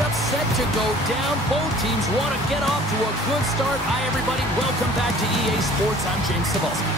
matchup set to go down. Both teams want to get off to a good start. Hi, everybody. Welcome back to EA Sports. I'm James Cybulski.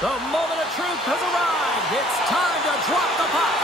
The moment of truth has arrived. It's time to drop the puck.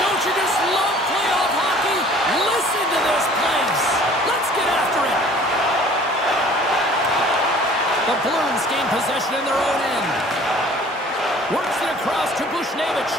Don't you just love playoff hockey? Listen to this place. Let's get after it. The Blues gain possession in their own end. Works it across to Buchnevich.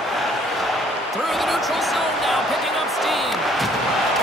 Through the neutral zone now, picking up steam.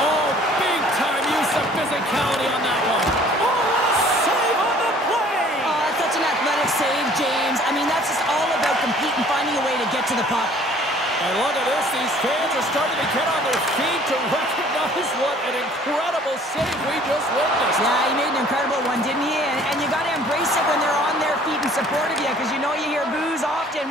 Oh, big-time use of physicality on that one. Oh, what a save on the play! Oh, such an athletic save, James. I mean, that's just all about competing, finding a way to get to the puck. And look at this. These fans are starting to get on their feet to recognize what an incredible save we just witnessed. Yeah, he made an incredible one, didn't he? And, and you got to embrace it when they're on their feet in support of you because you know you hear boos often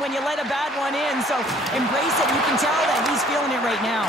when you let a bad one in. So embrace it. You can tell that he's feeling it right now.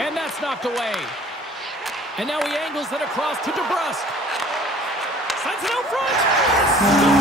And that's knocked away. And now he angles it across to DeBrusk. Sends it out front.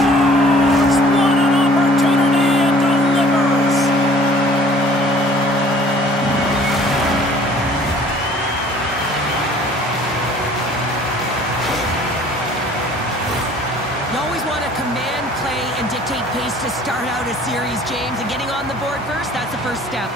Step.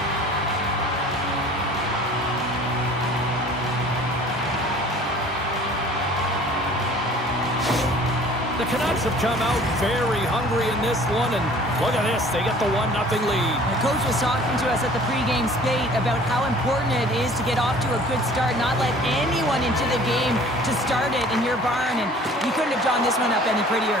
The Canucks have come out very hungry in this one, and look at this. They get the 1-0 lead. The coach was talking to us at the pregame skate about how important it is to get off to a good start, not let anyone into the game to start it in your barn, and you couldn't have drawn this one up any prettier.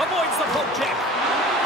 Avoids the poke check.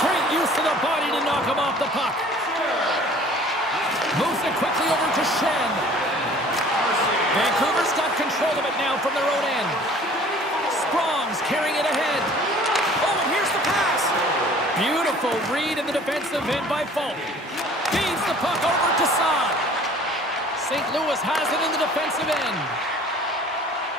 Great use of the body to knock him off the puck. Moves it quickly over to Schenn. Vancouver's got control of it now from their own end. Sprong's carrying it ahead. Oh, and here's the pass. Beautiful read in the defensive end by Faulk. Feeds the puck over to Saad. St. Louis has it in the defensive end.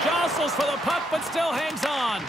Jostles for the puck, but still hangs on.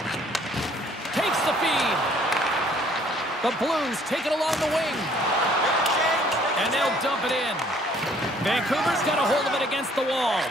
Takes the feed. The Blues take it along the wing. And they'll dump it in. Vancouver's got a hold of it against the wall.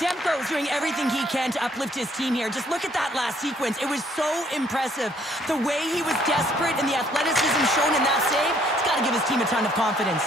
Demko's doing everything he can to uplift his team here. Just look at that last sequence. It was so impressive. The way he was desperate and the athleticism shown in that save, it's got to give his team a ton of confidence.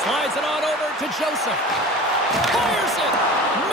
Slides it on over to Joseph. Fires it.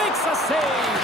Makes a save.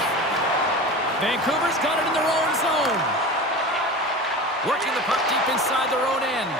Vancouver's got it in their own zone. Working the puck deep inside their own end.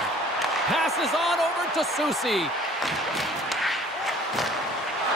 Passes on over to Susie.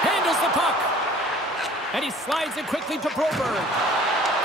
Handles the puck. And he slides it quickly to Broberg.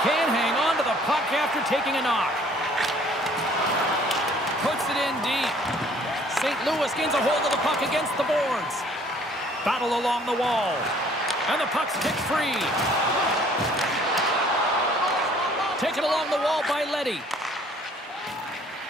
Can't hang on to the puck after taking a knock. Puts it in deep. St. Louis gains a hold of the puck against the boards. Battle along the wall. And the puck's kicked free. Taken along the wall by Leddy.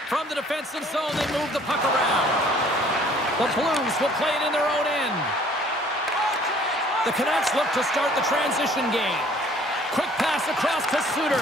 From the defensive zone, they move the puck around. The Blues will play it in their own end. The Canucks look to start the transition game. Quick pass across to Suter.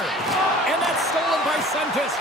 And that's stolen by Sundqvist.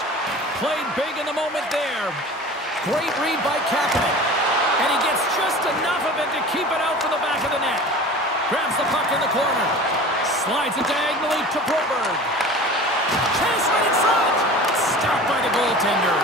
Played big in the moment there. Great read by Kapanen. And he gets just enough of it to keep it out from the back of the net. Grabs the puck in the corner. Slides it diagonally to Broberg. Chase right in front. Stopped by the goaltender.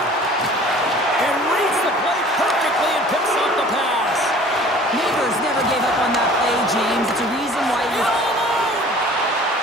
And reads the play perfectly and picks up the pass. Neighbours never gave up on that play, James. It's a reason why you...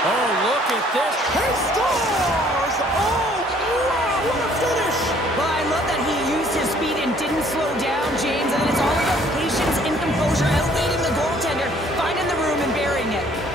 Oh, look at this. He scores! Oh, wow, what a finish! Well, I love that he used his speed and didn't slow down, James. And then it's all about patience and composure, outweighing the goaltender, finding the room and burying it.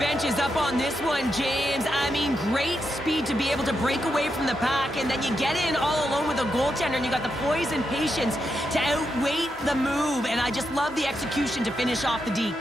Bench is up on this one, James. I mean, great speed to be able to break away from the pack, and then you get in all alone with a goaltender, and you got the poise and patience to outweigh the move, and I just love the execution to finish off the deke.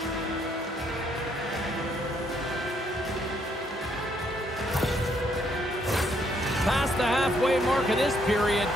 Past the halfway mark of this period,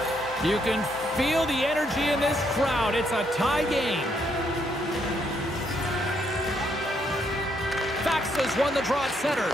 you can feel the energy in this crowd. It's a tie game. Blues won the draw at center.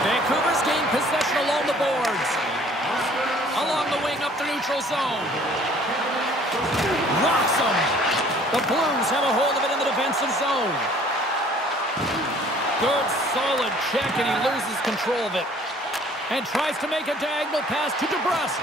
Vancouver's gained possession along the boards. Along the wing up the neutral zone. Rocks them. The Blues have a hold of it in the defensive zone. Good, solid check, and he loses control of it. And tries to make a diagonal pass to DeBrusk.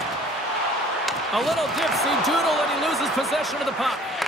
A little dipsy doodle, and he loses possession of the puck.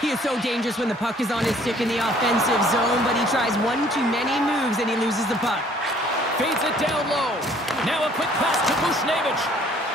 He is so dangerous when the puck is on his stick in the offensive zone, but he tries one too many moves and he loses the puck. Feeds it down low. Now a quick pass to Buchnevich.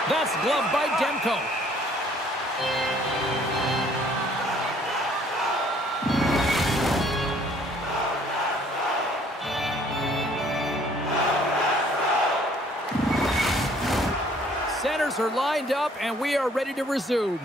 That's gloved by Demko. Centers are lined up, and we are ready to resume.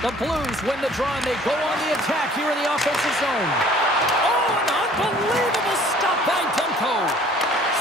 The Blues win the draw, and they go on the attack here in the offensive zone. Oh, an unbelievable stop by Demko.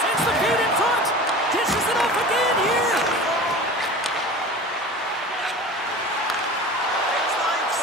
Sends the feet in front. Dishes it off again here.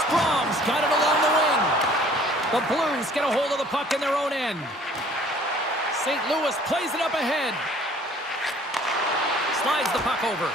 Sprong's got it along the wing. The Blues get a hold of the puck in their own end. St. Louis plays it up ahead. Slides the puck over.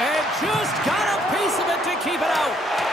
And just got a piece of it to keep it out.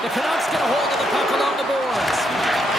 The Canucks get a hold of the puck along the boards.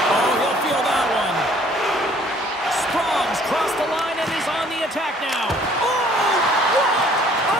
Oh, he'll feel that one. Sprong's crossed the line and is on the attack now. Oh, what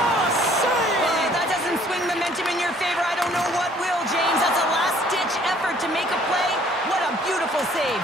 a save! Well, that doesn't swing momentum in your favor. I don't know what will, James. That's a last-ditch effort to make a play. What a beautiful save.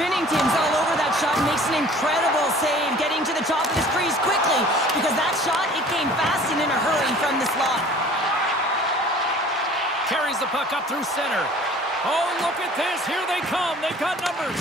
Binnington's all over that shot makes an incredible save, getting to the top of his crease quickly because that shot, it came fast and in a hurry from the slot. Carries the puck up through center. Oh, look at this. Here they come. They've got numbers.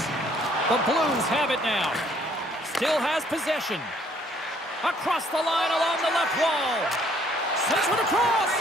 The Blues have it now. Still has possession. Across the line along the left wall. Sends one across.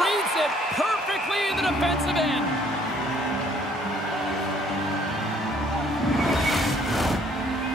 Reads it perfectly in the defensive end.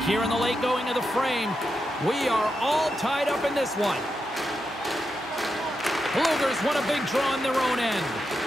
Here in the late going of the frame, we are all tied up in this one. Bluegers won a big draw in their own end.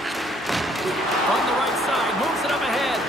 From the right side, moves it up ahead.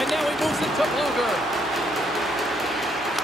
And now he moves it to Blueger.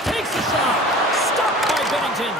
Takes a shot. Stopped by Binnington.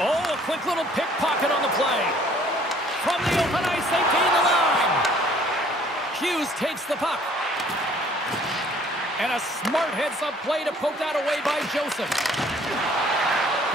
Oh, a quick little pickpocket on the play. From the open ice, they gain the line. Hughes takes the puck. And a smart heads-up play to poke that away by Joseph.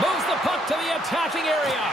Moves the puck to the attacking area.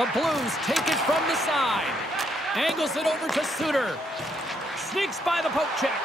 The Blues take it from the side. Angles it over to Suter. Sneaks by the poke check.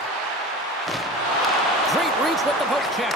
Great reach with the poke check.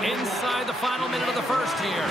Inside the final minute of the first here.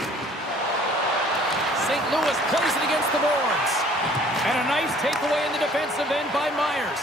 St. Louis plays it against the boards. And a nice takeaway in the defensive end by Myers.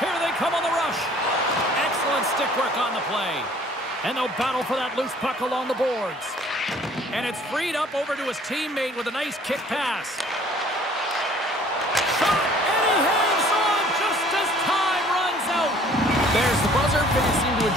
Here they come on the rush. Excellent stick work on the play. And they'll battle for that loose puck along the boards. And it's freed up over to his teammate with a nice kick pass.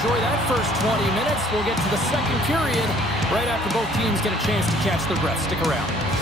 Enjoy that first 20 minutes. We'll get to the second period right after both teams get a chance to catch their breath. Stick around.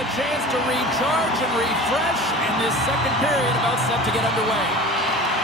A chance to recharge and refresh, and this second period about set to get underway.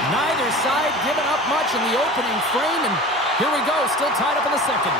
Neither side giving up much in the opening frame, and here we go, still tied up in the second.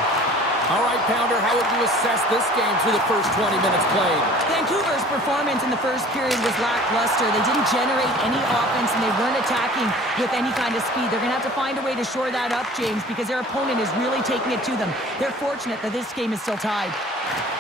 All right, Pounder, how would you assess this game through the first 20 minutes played? Vancouver's performance in the first period was lackluster. They didn't generate any offense, and they weren't attacking with any kind of speed. They're going to have to find a way to shore that up, James, because their opponent is really taking it to them. They're fortunate that this game is still tied.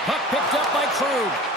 Puck picked up by Krug.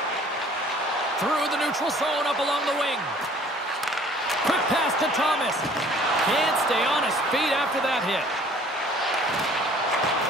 Through the neutral zone, up along the wing. Quick pass to Thomas. Can't stay on his feet after that hit.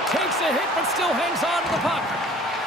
Takes a hit, but still hangs on to the puck.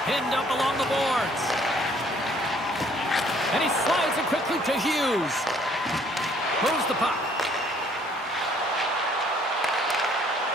Pinned up along the boards. And he slides it quickly to Hughes. Moves the puck.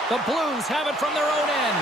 The Blues have it from their own end.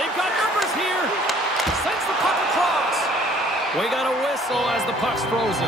They've got numbers here. Sends the puck across. We got a whistle as the puck's frozen.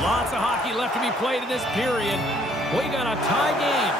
Lots of hockey left to be played in this period. We got a tie game.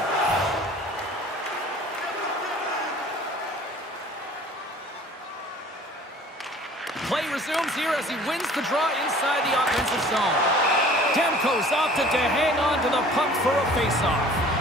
Play resumes here as he wins the draw inside the offensive zone. Demko's opted to hang on to the puck for a faceoff.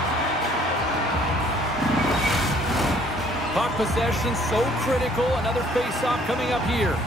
Puck possession so critical. Another faceoff coming up here.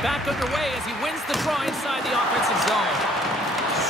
Back underway as he wins the draw inside the offensive zone.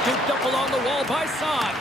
Scooped up along the wall by Saad.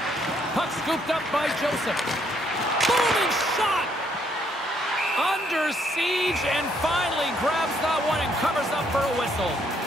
Puck scooped up by Joseph. Booming shot! Under siege and finally grabs that one and covers up for a whistle.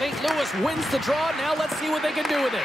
St. Louis wins the draw. Now let's see what they can do with it.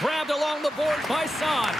Grabbed along the board by Son.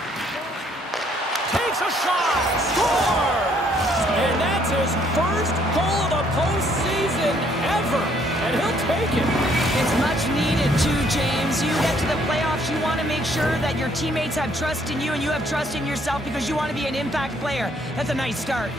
Takes a shot. Scores! And that's his first goal of the postseason ever. And he'll take it. It's much needed too, James. You get to the playoffs, you want to make sure that your teammates have trust in you and you have trust in yourself because you want to be an impact player. That's a nice start.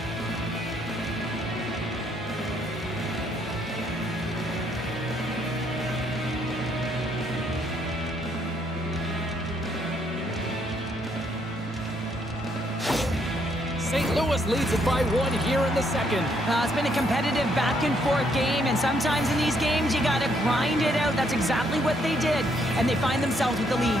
Leads it by one here in the second. Uh, it's been a competitive back and forth game, and sometimes in these games you got to grind it out. That's exactly what they did, and they find themselves with the lead.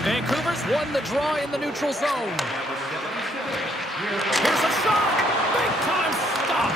Vancouver's won the draw in the neutral zone. Here's a shot! Big time stop!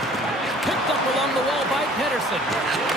Picked up along the wall by Pedersen.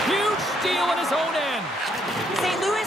Huge steal in his own end.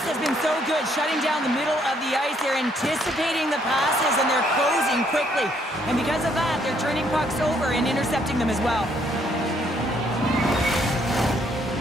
Has been so good shutting down the middle of the ice. They're anticipating the passes and they're closing quickly. And because of that, they're turning pucks over and intercepting them as well.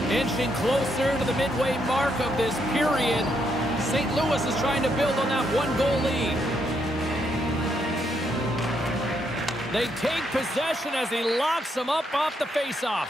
Inching closer to the midway mark of this period. St. Louis is trying to build on that one-goal lead. They take possession as he locks them up off the faceoff.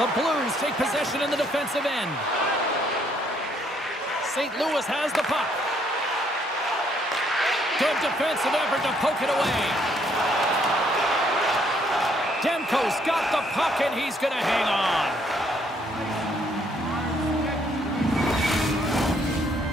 The Blues take possession in the defensive end. St. Louis has the puck. Good defensive effort to poke it away. Demko's got the puck, and he's going to hang on.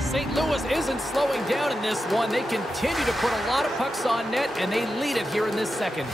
St. Louis isn't slowing down in this one. They continue to put a lot of pucks on net, and they lead it here in this second.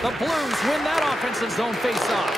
The Blues win that offensive zone faceoff.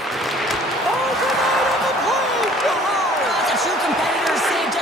Overnight on the play! Oh, that's a true competitor save. Just when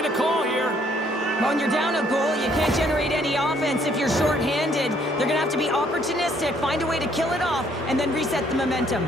See the call here. When you're down a goal, you can't generate any offense if you're shorthanded. They're going to have to be opportunistic, find a way to kill it off, and then reset the momentum.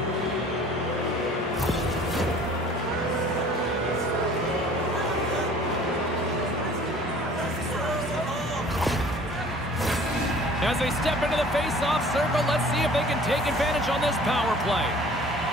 As they step into the face-off circle, let's see if they can take advantage on this power play.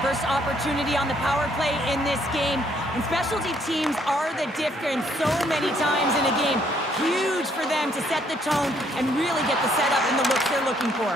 First opportunity on the power play in this game. And specialty teams are the difference so many times in a game. Huge for them to set the tone and really get the setup and the looks they're looking for.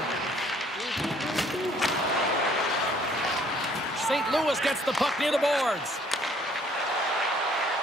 St. Louis gets the puck near the boards.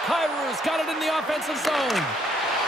Kyrou's got it in the offensive zone.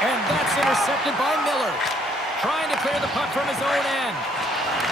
And that's intercepted by Miller. trying to clear the puck from his own end.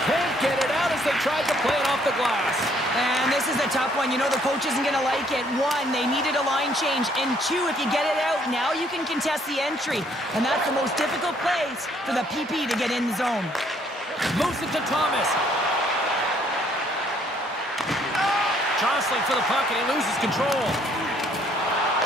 Can't get it out as they tried to play it off the glass. And this is a tough one. You know the coach isn't going to like it. One, they needed a line change. And two, if you get it out, now you can contest the entry. And that's the most difficult place for the PP to get in the zone. Moves it to Thomas. Jostling for the puck, and he loses control.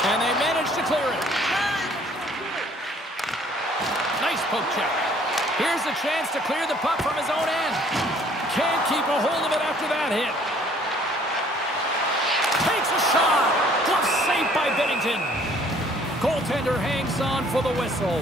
And they manage to clear it. Nice poke check. Here's a chance to clear the puck from his own end. Can't keep a hold of it after that hit. Takes a shot. Glove saved by Binnington. Goaltender hangs on for the whistle.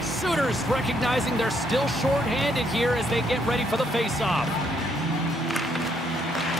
Sooners recognizing they're still short-handed here as they get ready for the face-off.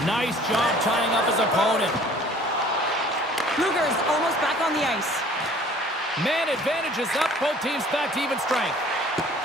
Nice job tying up his opponent. Luger's almost back on the ice. Man advantage is up. Both teams back to even strength.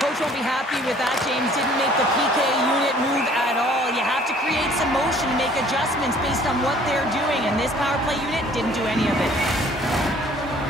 Coach won't be happy with that, James. Didn't make the PK unit move at all. You have to create some motion and make adjustments based on what they're doing, and this power play unit didn't do any of it.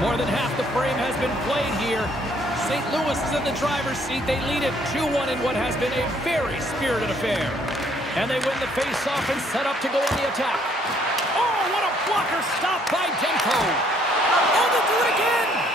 More than half the frame has been played here. St. Louis is in the driver's seat. They lead it 2-1 in what has been a very spirited affair. And they win the face-off and set up to go on the attack. Oh, what a blocker stop by Demko. Oh, they do it again.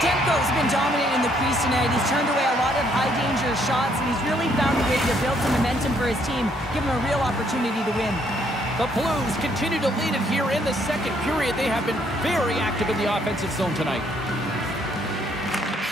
Demko's been dominant in the crease tonight. He's turned away a lot of high-danger shots, and he's really found a way to build some momentum for his team, give him a real opportunity to win. The Blues continue to lead it here in the second period. They have been very active in the offensive zone tonight.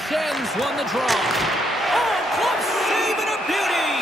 Schenn's won the draw. Oh, glove save and a beauty!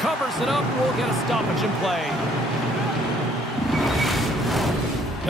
Covers it up. We'll get a stoppage in play.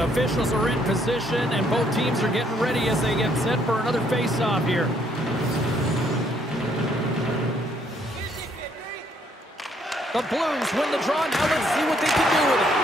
Officials are in position, and both teams are getting ready as they get set for another face-off here. The Blues win the draw. Now let's see what they can do with it.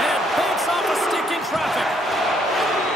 And it banks off a stick in traffic.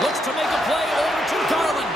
Looks to make a play over to Garland.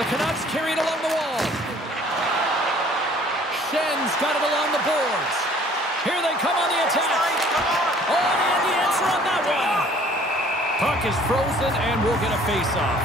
The Canucks carry it along the wall. Schenn's got it along the boards. Here they come on the attack. Oh, and the answer on that one. Puck is frozen, and we'll get a face-off.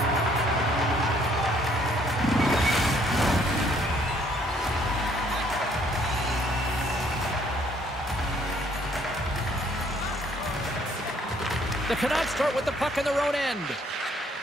The Canucks start with the puck in their own end.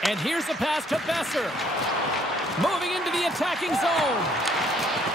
And here's the pass to Boeser. Moving into the attacking zone.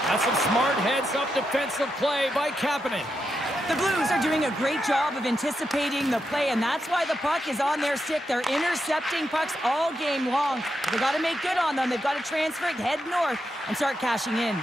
That's some smart heads-up defensive play by Kapanen. The Blues are doing a great job of anticipating the play, and that's why the puck is on their stick. They're intercepting pucks all game long. They've got to make good on them. They've got to transfer it, head north, and start cashing in.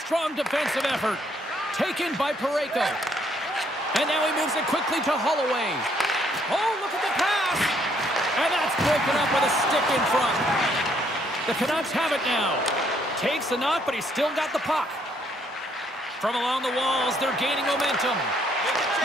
Strong defensive effort. Taken by Parayko. And now he moves it quickly to Holloway. Oh, look at the pass! And that's broken up with a stick in front. The Canucks have it now. Takes a knock, but he's still got the puck. From along the walls, they're gaining momentum.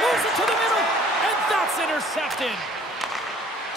Moves it to the middle, and that's intercepted.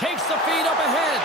Takes the feed up ahead.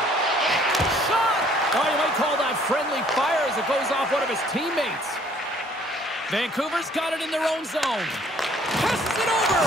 Shot! Oh, you might call that friendly fire as it goes off one of his teammates. Vancouver's got it in their own zone. Passes it over.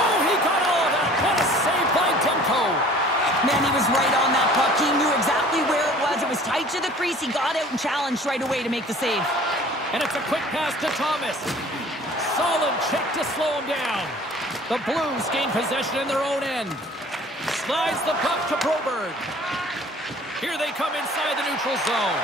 Oh, he got all of that. What a save by Demko. Man, he was right on that puck. He knew exactly where it was. It was tight to the crease. He got out and challenged right away to make the save. And it's a quick pass to Thomas. Solid check to slow him down. The Blues gain possession in their own end. Slides the puck to Broberg. Here they come inside the neutral zone.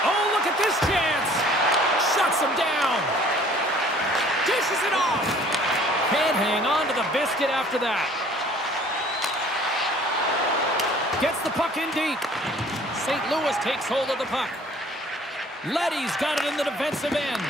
Oh, look at this chance. Shuts him down. Dishes it off. Can't hang on to the biscuit after that. Gets the puck in deep. St. Louis takes hold of the puck. Leddy's got it in the defensive end.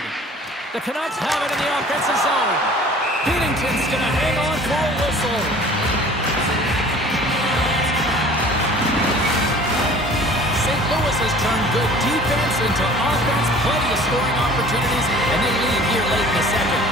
The Canucks have it in the offensive zone. Binnington's going to hang on for a whistle. St. Louis has turned good defense into offense, plenty of scoring opportunities, and they lead here late in the second.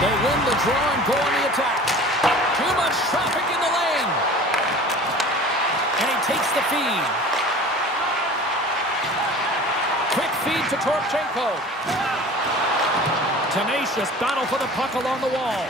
They win the draw and go on the attack. Too much traffic in the. And he takes the feed. Quick feed to Toropchenko. Tenacious battle for the puck along the wall.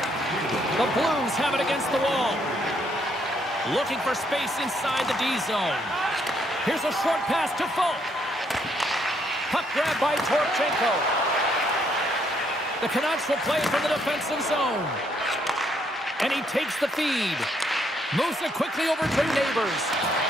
The Blues have it against the wall. Looking for space inside the D zone. Here's a short pass to Faulk. Puck grab by Toropchenko. The Canucks will play from the defensive zone. And he takes the feed. Moves it quickly over to Neighbours.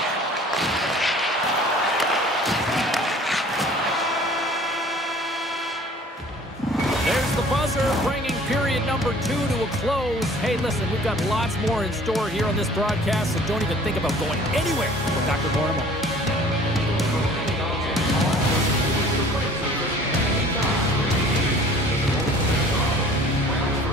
Close. Hey, listen, we've got lots more in store here on this broadcast, so don't even think about going anywhere. We're Dr. Bornamo.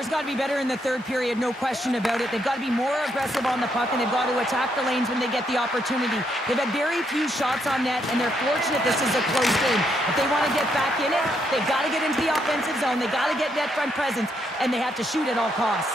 Vancouver's got to be better in the third period, no question about it. They've got to be more aggressive on the puck, and they've got to attack the lanes when they get the opportunity. They've had very few shots on net, and they're fortunate this is a close game. If they want to get back in it, they've got to get into the offensive zone. They've got to get net front presence, and they have to shoot at all costs.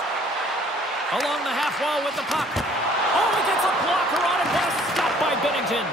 Along the half wall with the puck. Oh, he gets a blocker on it, but stopped by Binnington.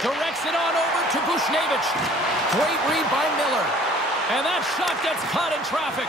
Directs it on over to Buchnevich. Great read by Miller. And that shot gets caught in traffic.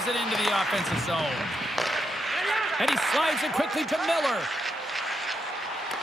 Fires it into the offensive zone. And he slides it quickly to Miller.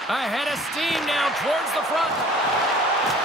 Ahead of steam now towards the front.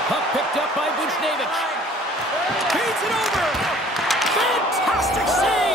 Puck picked up by Buchnevich. Feeds it over. Fantastic save.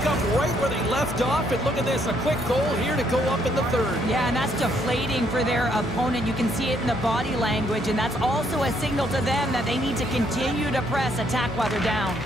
Pick up right where they left off, and look at this, a quick goal here to go up in the third. Yeah, and that's deflating for their opponent. You can see it in the body language, and that's also a signal to them that they need to continue to press, attack while they're down.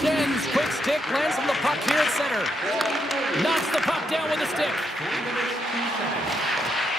Schenn's quick stick lands on the puck here at center. Knocks the puck down with a stick.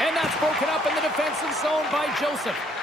And that's broken up in the defensive zone by Joseph.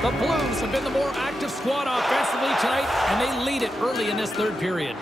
The Blues have been the more active squad offensively tonight, and they lead it early in this third period.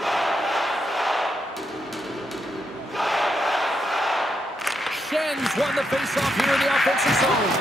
Schenn's won the faceoff here in the offensive zone.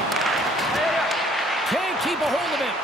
Can't keep a hold of it.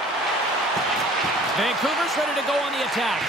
Vancouver's ready to go on the attack.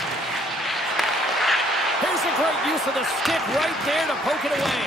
Here's a great use of the stick right there to poke it away.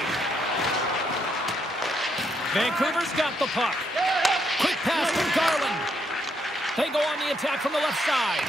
Vancouver's got the puck. Quick pass from Garland. They go on the attack from the left side.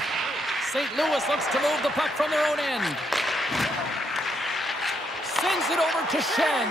St. Louis looks to move the puck from their own end. Sends it over to Schenn.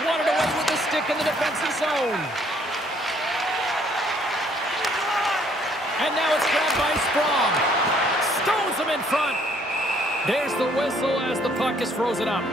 Swatted away with the stick in the defensive zone. And now it's grabbed by Sprong. Stones him in front. There's the whistle as the puck is frozen up.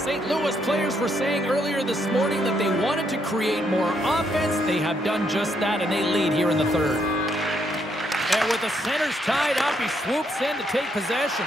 St. Louis players were saying earlier this morning that they wanted to create more offense. They have done just that, and they lead here in the third. And with the centers tied up, he swoops in to take possession.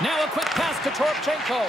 Now a quick pass to Toropchenko.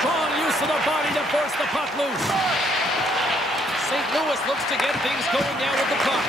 Strong use of the body to force the puck loose. St. Louis looks to get things going now with the puck.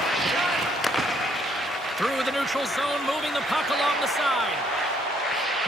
Through the neutral zone, moving the puck along the side.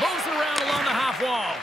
Moves it around along the half wall.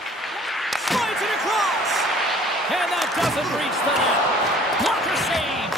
Slides it across. And that doesn't reach the net. Blocker save.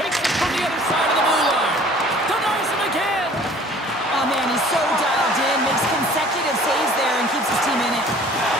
Takes it from the other side of the blue line. Denies him again. Oh, man, he's so dialed in. Makes consecutive saves there and keeps his team in it.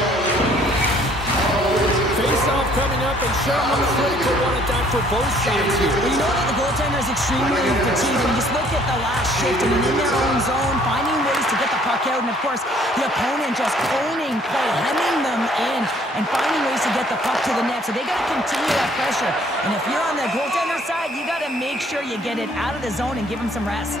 And Sherman critical one at that for both sides here. You know that the goaltender is extremely fatigued, and just look at the last shift. Mean, in their own zone, finding ways to get the puck out, and of course, the opponent just owning play, hemming them in, and finding ways to get the puck to the net. So they got to continue that pressure. And if you're on the goaltender side, you got to make sure you get it out of the zone and give them some rest.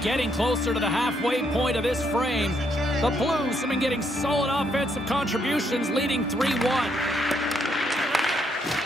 getting closer to the halfway point of this frame. The Blues have been getting solid offensive contributions, leading 3-1.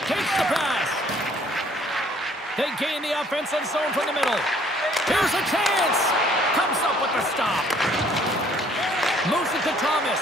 Takes the pass. They gain the offensive zone from the middle. Here's a chance. Comes up with the stop. Moves it to Thomas.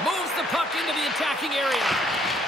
Moves the puck into the attacking area.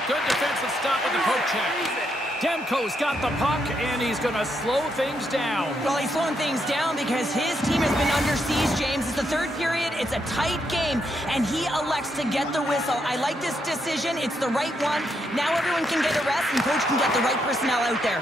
Good defensive stop with the poke check. Demko's got the puck, and he's going to slow things down. Well, he's slowing things down because his team has been under siege, James. It's the third period. It's a tight game, and he elects to get the whistle. I like this decision. It's the right one. Now everyone can get a rest, and coach can get the right personnel out there.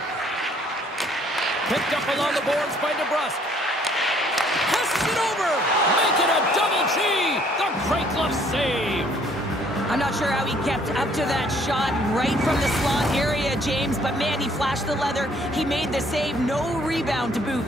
Picked up along the boards by DeBrusk. Passes it over. Make it a double G. The great glove save. I'm not sure how he kept up to that shot right from the slot area, James, but man, he flashed the leather. He made the save, no rebound to boot.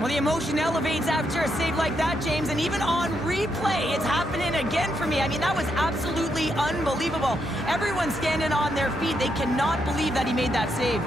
Well, the emotion elevates after a save like that, James, and even on replay, it's happening again for me. I mean, that was absolutely unbelievable. Everyone standing on their feet. They cannot believe that he made that save.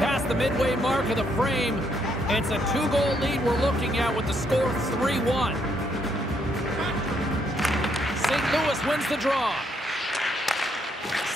Past the midway mark of the frame, it's a two-goal lead we're looking at with the score 3-1. St. Louis wins the draw.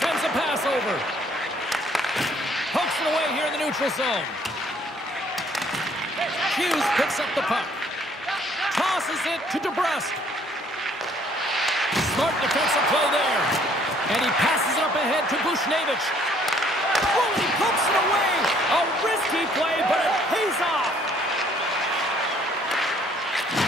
Sends a pass over. Pokes it away here in the neutral zone. Hughes picks up the puck. Tosses it to DeBrusk. Smart defensive play there. And he passes it up ahead to Buchnevich. Oh, he pokes it away. A risky play, but it pays off.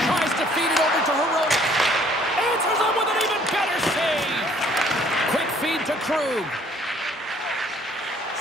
Tries to feed it over to Hronek. Answers him with an even better save. Quick feed to Krug.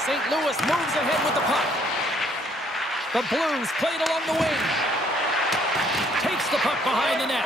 St. Louis moves ahead with the puck. The Blues played along the wing. Takes the puck behind the net.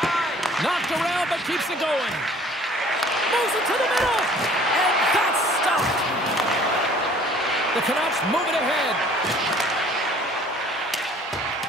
Knocked around, but keeps it going. Moves it to the middle. And. The Canucks move it ahead.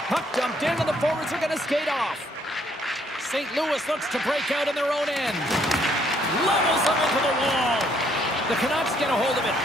Puck dumped in, and the forwards are going to skate off. St. Louis looks to break out in their own end. Levels them into the wall. The Canucks get a hold of it.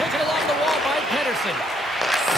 Taken along the wall by Pedersen.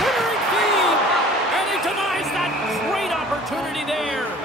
Centering feed! And he denies that great opportunity there.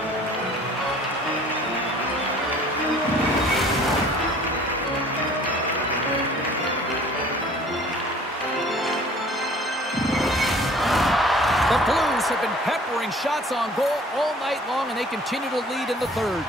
Blues have been peppering shots on goal all night long, and they continue to lead in the third.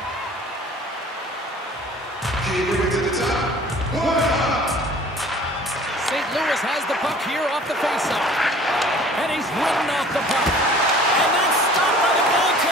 St. Louis has the puck here off the faceoff. And he's ridden off the puck. And that's stopped by the goaltender.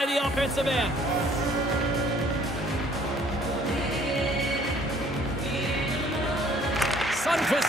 Inside the offensive end.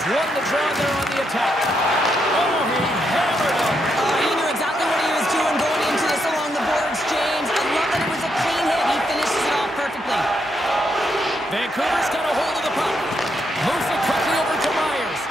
Won the draw there on the attack. Oh, he hammered him. Uh, he knew exactly what he was doing going into this along the boards, James. I love that it was a clean hit. He finishes it off perfectly. Vancouver's got a hold of the puck. Moves it quickly over to Myers.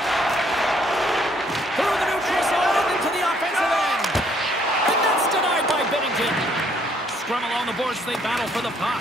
Through the neutral zone and into the offensive end. And that's denied by Binnington. Scrum along the boards as they battle for the puck.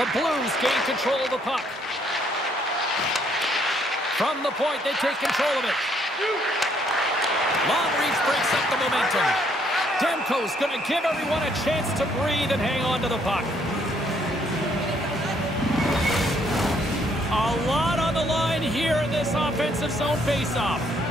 The Blues gain control of the puck. From the point, they take control of it. Long breaks up the momentum. Demko's going to give everyone a chance to breathe and hang on to the puck. A lot on the line here in this offensive zone faceoff.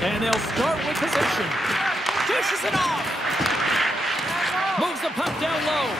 And they'll start with possession. Dishes it off. Moves the puck down low.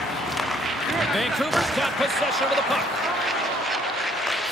Vancouver's got possession of the puck.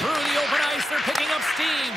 Through the open ice, they're picking up steam.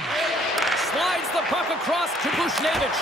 Slides the puck across to Buchnevich.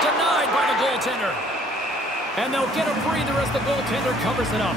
Denied by the goaltender. And they'll get a breather as the goaltender covers it up.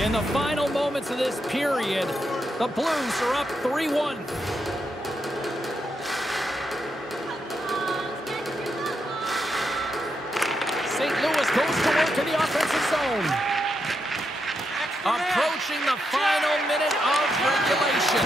In the final moments of this period, the Blues are up 3-1. Approaching the final minute of regulation.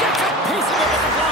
Gets a piece of it at the.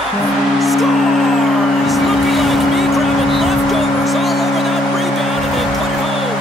Scores! Looking like me grabbing leftovers all over that rebound, and they put it home.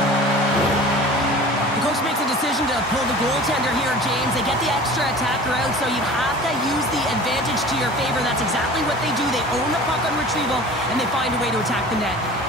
The coach makes a decision to pull the goaltender here, James. They get the extra attacker out, so you have to use the advantage to your favor. That's exactly what they do. They own the puck on retrieval, and they find a way to attack the net.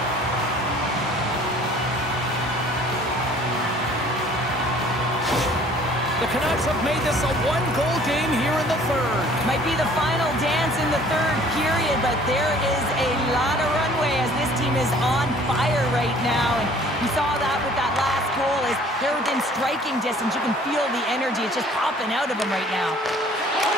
Canucks have made this a one-goal game here in the third. Might be the final dance in the third period, but there is a lot of runway as this team is on fire right now. And we saw that with that last goal as they're within striking distance. You can feel the energy. It's just popping out of them right now.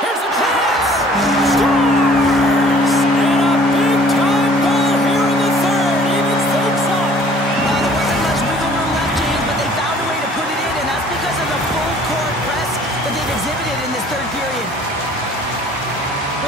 Here's a chance! Scores!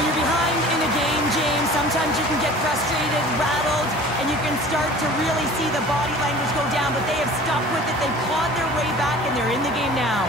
When you're behind in a game, James, sometimes you can get frustrated, rattled, and you can start to really see the body language go down, but they have stuck with it. They've clawed their way back, and they're in the game now.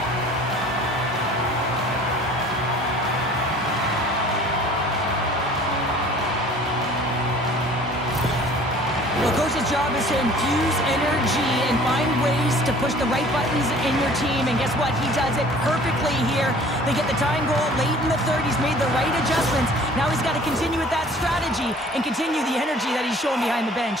Coach's job is to infuse energy and find ways to push the right buttons in your team. And guess what? He does it perfectly here. They get the tying goal late in the third. He's made the right adjustments. Now he's got to continue with that strategy and continue the energy that he's showing behind the bench.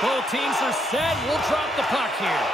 Both teams are set. We'll drop the puck here.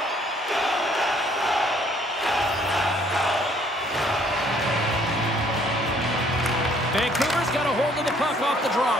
Vancouver's got a hold of the puck off the draw.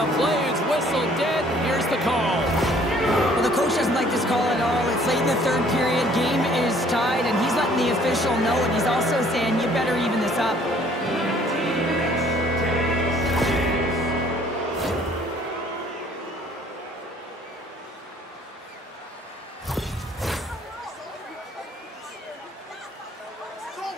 The play's whistle dead. Here's the call. Well, the coach doesn't like this call at all. It's late in the third period. Game is tied, and he's letting the official know it. He's also saying, you better even this up.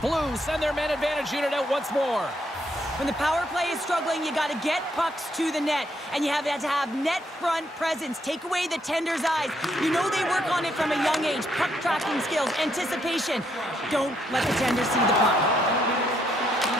Blues send their man advantage unit out once more. When the power play is struggling, you got to get pucks to the net, and you have to have net front presence. Take away the tender's eyes. You know they work on it from a young age. Puck tracking skills, anticipation. Don't let the tender see the puck.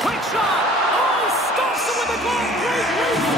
Quick shot! Oh, stops it with the glove. Great reflexes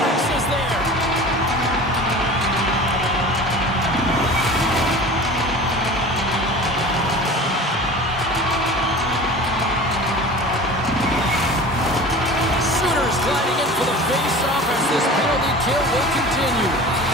Sooners gliding in for the face-off as this penalty kill will continue.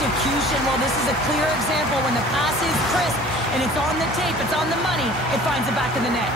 Execution. Well, this is a clear example. When the pass is crisp and it's on the tape, it's on the money, it finds the back of the net.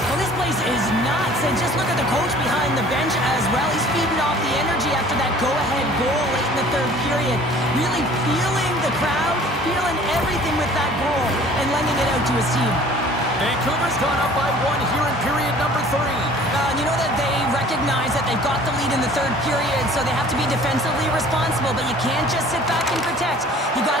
Well, this place is nuts. And just look at the coach behind the bench as well. He's feeding off the energy after that go-ahead goal late in the third period. Really feeling the crowd, feeling everything with that goal, and lending it out to his team. Vancouver's gone up by one here in period number three. Uh, you know that they recognize that they've got the lead in the third period, so they have to be defensively responsible, but you can't just sit back and protect. You got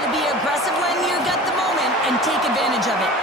to be aggressive when you get the moment and take advantage of it.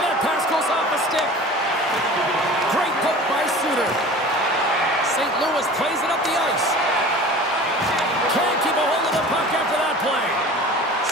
And that pass goes off a stick. Great poke by Suter. St. Louis plays it up the ice. Can't keep a hold of the puck after that play.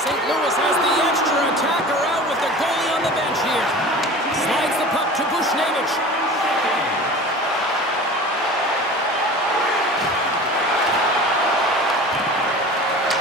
St. Louis has the extra attacker out with the goalie on the bench here. Slides the puck to Buchnevich.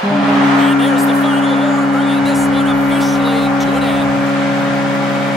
And the final horn, bringing this one officially to an end.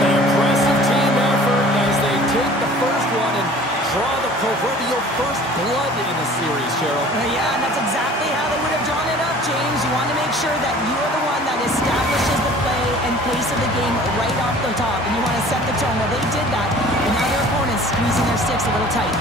An impressive team effort as they take the first one and draw the proverbial first blood in the series, Cheryl. Yeah, and that's exactly how they would have drawn it up, James. You want to make sure that you are the establishes the play and pace of the game right off the top, and you want to set the tone. Well, they did that, and now their opponent's squeezing their sticks a little tight.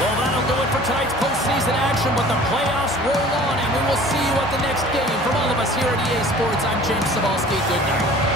Well, that'll do it for tonight's postseason action, but the playoffs roll on, and we will see you at the next game. From all of us here at EA Sports, I'm James Cybulski. Good night.